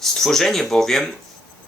Stworzenie bowiem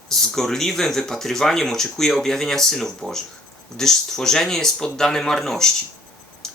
z gorliwym wypatrywaniem oczekuje objawienia synów Bożych, gdyż stworzenie jest poddane marności.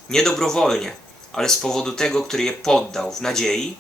Nie dobrowolnie, ale z powodu tego, który je poddał, w nadziei,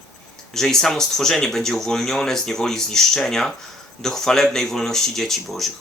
że i samo stworzenie będzie uwolnione z niewoli zniszczenia do chwalebnej wolności dzieci Bożych.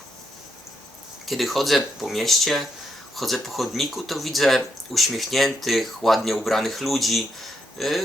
Kiedy chodzę po mieście, chodzę po chodniku, to widzę uśmiechniętych, ładnie ubranych ludzi,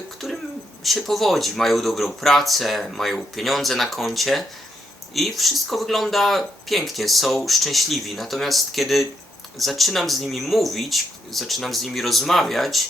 którym się powodzi, mają dobrą pracę, mają pieniądze na koncie i wszystko wygląda pięknie, są szczęśliwi. Natomiast kiedy zaczynam z nimi mówić, zaczynam z nimi rozmawiać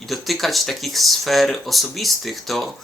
i dotykać takich sfer osobistych, to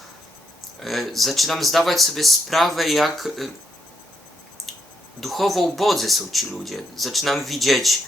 y, zaczynam zdawać sobie sprawę, jak y, duchowo ubodzy są ci ludzie. Zaczynam widzieć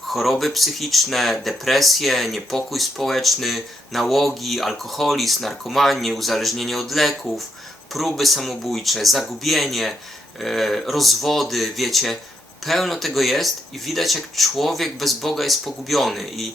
choroby psychiczne, depresję, niepokój społeczny, nałogi, alkoholizm, narkomanię, uzależnienie od leków, próby samobójcze, zagubienie, e, rozwody, wiecie, pełno tego jest i widać jak człowiek bez Boga jest pogubiony. I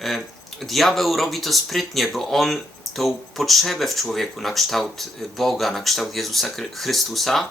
e, diabeł robi to sprytnie, bo on tą potrzebę w człowieku na kształt e, Boga, na kształt Jezusa Chry- Chrystusa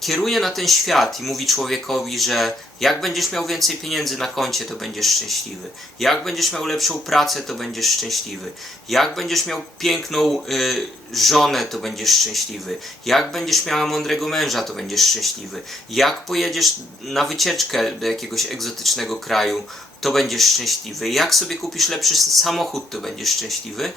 kieruje na ten świat i mówi człowiekowi, że jak będziesz miał więcej pieniędzy na koncie, to będziesz szczęśliwy. Jak będziesz miał lepszą pracę, to będziesz szczęśliwy. Jak będziesz miał piękną y, żonę, to będziesz szczęśliwy. Jak będziesz miała mądrego męża, to będziesz szczęśliwy. Jak pojedziesz na wycieczkę do jakiegoś egzotycznego kraju, to będziesz szczęśliwy. Jak sobie kupisz lepszy samochód, to będziesz szczęśliwy.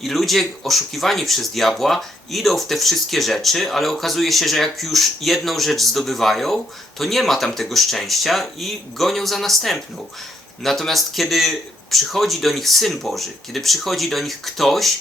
I ludzie oszukiwani przez diabła idą w te wszystkie rzeczy, ale okazuje się, że jak już jedną rzecz zdobywają, to nie ma tam tego szczęścia i gonią za następną. Natomiast kiedy przychodzi do nich Syn Boży, kiedy przychodzi do nich ktoś,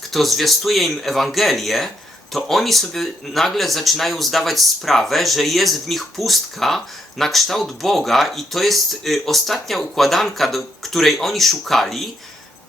kto zwiastuje im Ewangelię, to oni sobie nagle zaczynają zdawać sprawę, że jest w nich pustka na kształt Boga i to jest y, ostatnia układanka, do której oni szukali,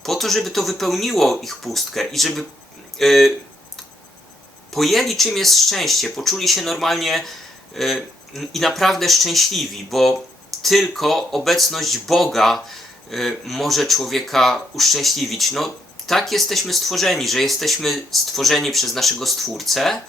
po to, żeby to wypełniło ich pustkę i żeby y, pojęli, czym jest szczęście, poczuli się normalnie y, i naprawdę szczęśliwi, bo tylko obecność Boga y, może człowieka uszczęśliwić. No, tak jesteśmy stworzeni, że jesteśmy stworzeni przez naszego Stwórcę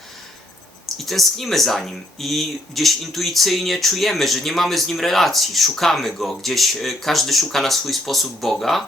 i tęsknimy za Nim. I gdzieś intuicyjnie czujemy, że nie mamy z Nim relacji, szukamy Go, gdzieś każdy szuka na swój sposób Boga,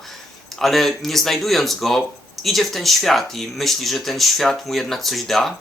ale nie znajdując Go, idzie w ten świat i myśli, że ten świat mu jednak coś da.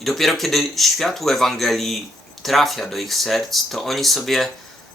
I dopiero kiedy światło Ewangelii trafia do ich serc, to oni sobie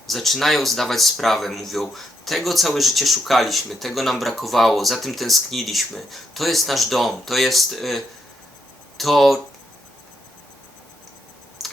zaczynają zdawać sprawę, mówią: Tego całe życie szukaliśmy, tego nam brakowało, za tym tęskniliśmy. To jest nasz dom, to jest y, to,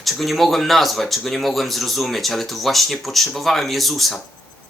czego nie mogłem nazwać, czego nie mogłem zrozumieć, ale to właśnie potrzebowałem Jezusa.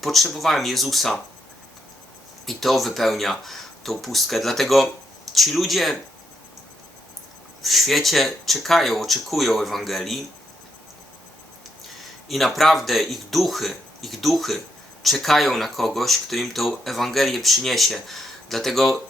Potrzebowałem Jezusa i to wypełnia tą pustkę. Dlatego ci ludzie w świecie czekają, oczekują Ewangelii i naprawdę ich duchy, ich duchy czekają na kogoś, kto im tą Ewangelię przyniesie. Dlatego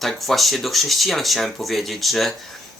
tak właśnie do chrześcijan chciałem powiedzieć, że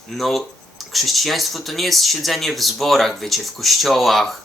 no, chrześcijaństwo to nie jest siedzenie w zborach, wiecie, w kościołach,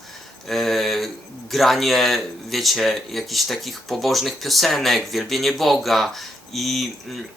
e, granie, wiecie, jakichś takich pobożnych piosenek, wielbienie Boga i mm,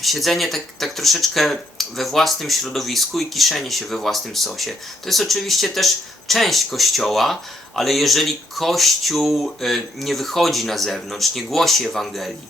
siedzenie tak, tak troszeczkę we własnym środowisku i kiszenie się we własnym sosie. To jest oczywiście też część kościoła, ale jeżeli kościół y, nie wychodzi na zewnątrz, nie głosi Ewangelii,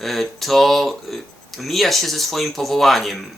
y, to y, mija się ze swoim powołaniem,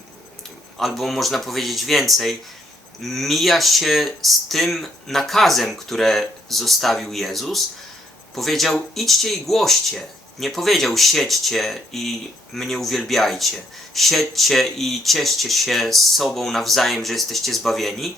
albo można powiedzieć więcej, mija się z tym nakazem, które zostawił Jezus. Powiedział: idźcie i głoście. Nie powiedział: siedźcie i mnie uwielbiajcie. Siedźcie i cieszcie się z sobą nawzajem, że jesteście zbawieni.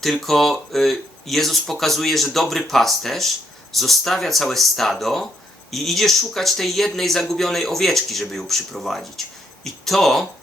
Tylko y, Jezus pokazuje, że dobry pasterz zostawia całe stado i idzie szukać tej jednej zagubionej owieczki, żeby ją przyprowadzić. I to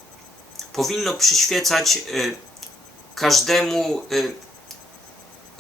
powinno przyświecać y, każdemu y,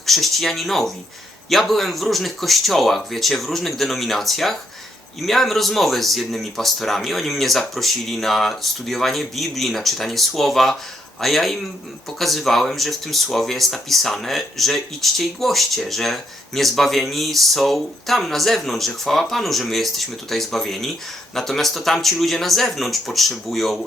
chrześcijaninowi. Ja byłem w różnych kościołach, wiecie, w różnych denominacjach i miałem rozmowę z jednymi pastorami. Oni mnie zaprosili na studiowanie Biblii, na czytanie słowa, a ja im pokazywałem, że w tym słowie jest napisane, że idźcie i głoście, że niezbawieni są tam na zewnątrz, że chwała Panu, że my jesteśmy tutaj zbawieni, natomiast to tamci ludzie na zewnątrz potrzebują,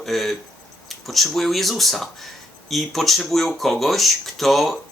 y, potrzebują Jezusa. I potrzebują kogoś, kto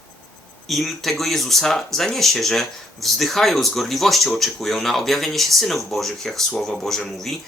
im tego Jezusa zaniesie, że wzdychają z gorliwością, oczekują na objawienie się synów Bożych, jak Słowo Boże mówi.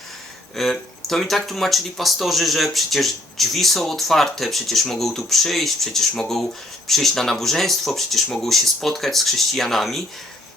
E, To mi tak tłumaczyli pastorzy, że przecież drzwi są otwarte, przecież mogą tu przyjść, przecież mogą przyjść na nabożeństwo, przecież mogą się spotkać z chrześcijanami.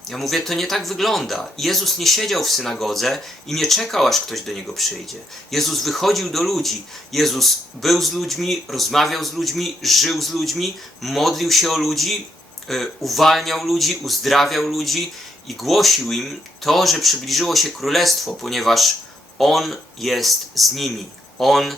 Ja mówię, to nie tak wygląda. Jezus nie siedział w synagodze i nie czekał, aż ktoś do niego przyjdzie. Jezus wychodził do ludzi. Jezus był z ludźmi, rozmawiał z ludźmi, żył z ludźmi, modlił się o ludzi, y, uwalniał ludzi, uzdrawiał ludzi i głosił im to, że przybliżyło się królestwo, ponieważ On jest z nimi. On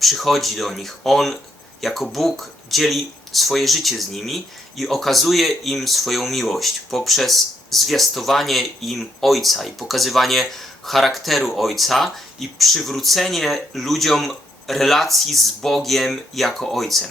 przychodzi do nich. On jako Bóg dzieli swoje życie z nimi i okazuje im swoją miłość poprzez zwiastowanie im Ojca i pokazywanie charakteru Ojca i przywrócenie ludziom relacji z Bogiem jako Ojcem.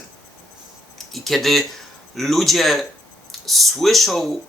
I kiedy ludzie słyszą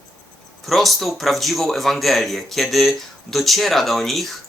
prostą, prawdziwą Ewangelię, kiedy dociera do nich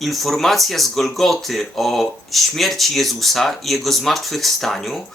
informacja z Golgoty o śmierci Jezusa i Jego zmartwychwstaniu,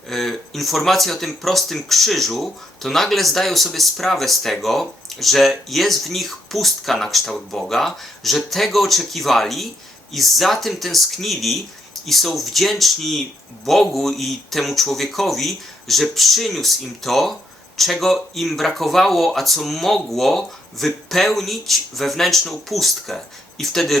y, informacja o tym prostym krzyżu, to nagle zdają sobie sprawę z tego, że jest w nich pustka na kształt Boga, że tego oczekiwali i za tym tęsknili i są wdzięczni Bogu i temu człowiekowi, że przyniósł im to, czego im brakowało, a co mogło wypełnić wewnętrzną pustkę. I wtedy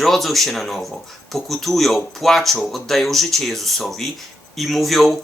rodzą się na nowo, pokutują, płaczą, oddają życie Jezusowi i mówią: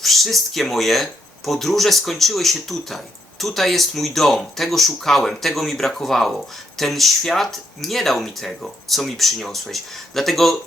Wszystkie moje podróże skończyły się tutaj. Tutaj jest mój dom, tego szukałem, tego mi brakowało. Ten świat nie dał mi tego, co mi przyniosłeś. Dlatego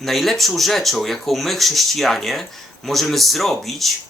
najlepszą rzeczą, jaką my, chrześcijanie, możemy zrobić,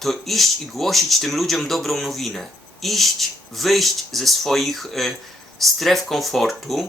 to iść i głosić tym ludziom dobrą nowinę. Iść, wyjść ze swoich y, stref komfortu,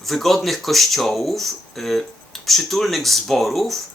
wygodnych kościołów, y, przytulnych zborów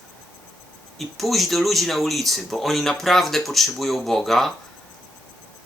i pójść do ludzi na ulicy, bo oni naprawdę potrzebują Boga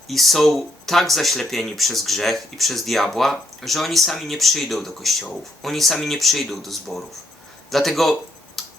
i są tak zaślepieni przez grzech i przez diabła, że oni sami nie przyjdą do kościołów, oni sami nie przyjdą do zborów. Dlatego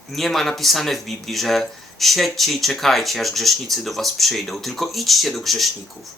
nie ma napisane w Biblii, że siedźcie i czekajcie, aż grzesznicy do was przyjdą, tylko idźcie do grzeszników.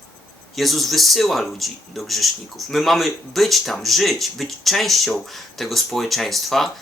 Jezus wysyła ludzi do grzeszników. My mamy być tam, żyć, być częścią tego społeczeństwa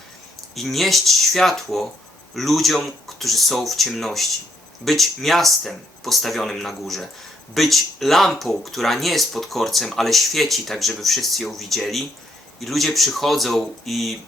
i nieść światło ludziom, którzy są w ciemności. Być miastem postawionym na górze. Być lampą, która nie jest pod korcem, ale świeci tak, żeby wszyscy ją widzieli. I ludzie przychodzą i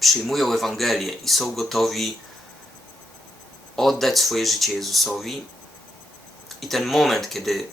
przyjmują Ewangelię i są gotowi oddać swoje życie Jezusowi. I ten moment, kiedy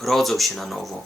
rodzą się na nowo,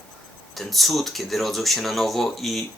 ten cud, kiedy rodzą się na nowo i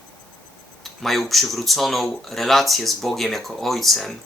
mają przywróconą relację z Bogiem jako Ojcem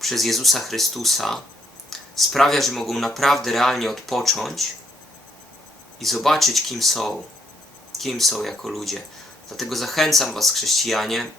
przez Jezusa Chrystusa, sprawia, że mogą naprawdę realnie odpocząć i zobaczyć, kim są, kim są jako ludzie. Dlatego zachęcam Was, chrześcijanie,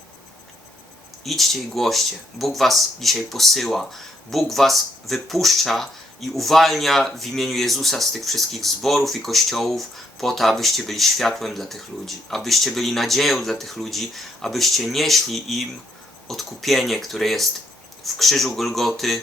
idźcie i głoście. Bóg Was dzisiaj posyła. Bóg Was wypuszcza i uwalnia w imieniu Jezusa z tych wszystkich zborów i kościołów po to, abyście byli światłem dla tych ludzi, abyście byli nadzieją dla tych ludzi, abyście nieśli im odkupienie, które jest w krzyżu Golgoty,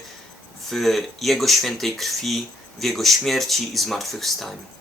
w Jego świętej krwi, w Jego śmierci i zmartwychwstaniu.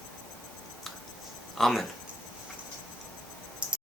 Amen.